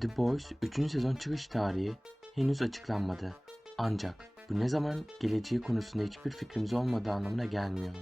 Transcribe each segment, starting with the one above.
The Boys 3. sezon çıkış tarihi henüz açıklanmadı. Ancak bu ne zaman geleceği konusunda hiçbir fikrimiz olmadığı anlamına gelmiyor.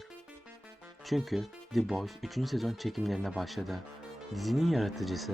Çünkü The Boys 3. sezon çekimlerine başladı. Dizinin yaratıcısı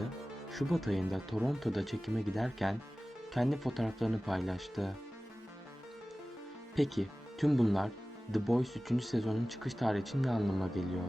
Şubat ayında Toronto'da çekime giderken kendi fotoğraflarını paylaştı. Peki tüm bunlar The Boys 3. sezonun çıkış tarihi için ne anlama geliyor?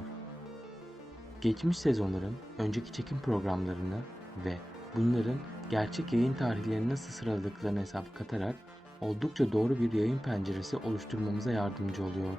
Geçmiş sezonların önceki çekim programlarını ve bunların gerçek yayın tarihlerini nasıl sıraladıklarını hesap katarak oldukça doğru bir yayın penceresi oluşturmamıza yardımcı oluyor.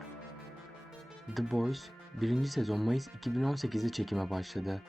The Boys 1. sezon Mayıs 2018'de çekime başladı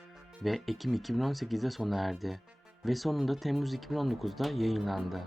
ve Ekim 2018'de sona erdi ve sonunda Temmuz 2019'da yayınlandı.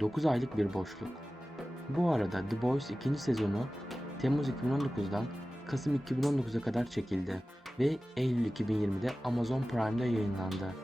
9 aylık bir boşluk. Bu arada The Boys 2. sezonu Temmuz 2019'dan Kasım 2019'a kadar çekildi ve Eylül 2020'de Amazon Prime'da yayınlandı.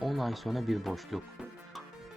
10 ay sonra bir boşluk.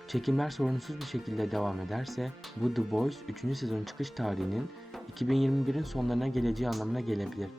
Çekimler sorunsuz bir şekilde devam ederse bu The Boys 3. sezon çıkış tarihinin 2021'in sonlarına geleceği anlamına gelebilir.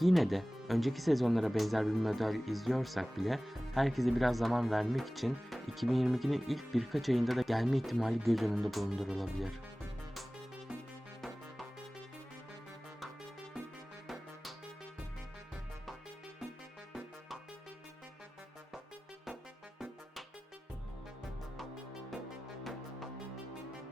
Yine de önceki sezonlara benzer bir model izliyorsak bile herkese biraz zaman vermek için 2022'nin ilk birkaç ayında da gelme ihtimali göz önünde bulundurulabilir.